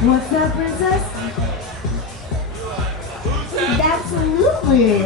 What's up, princess? Absolutely.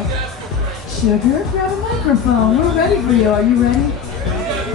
Sugar, grab a microphone. We're ready for you. Are you ready?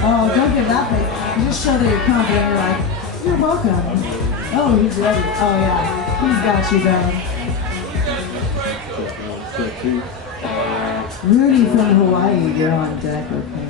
Oh, don't get that face. Just show that you're confident. You're like, you're welcome. Oh, he's ready. Oh, yeah. He's got you, bro. Rudy from Hawaii, you're on deck, okay?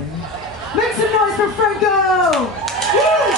Make some noise for Franco! Woo!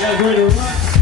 Yeah,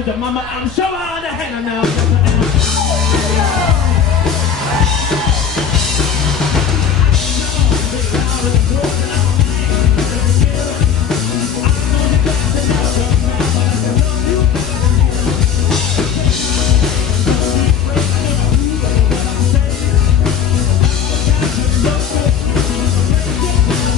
chemicals, and mama, I'm sure I'm the hand now.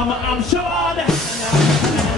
Mama, I'm sure that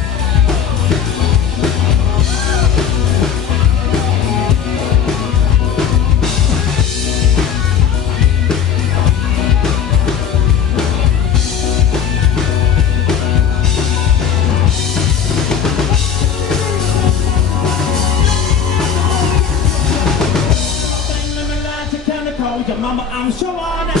mama, I'm sure that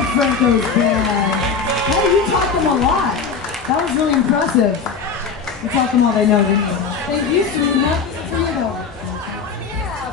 And Franco's band. Hey, you taught them a lot. That was really impressive. You taught them all they know, didn't you? Thank you, sweetheart.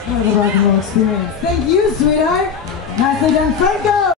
Part of the rock and roll experience. Thank you, sweetheart. Nicely done, Franco!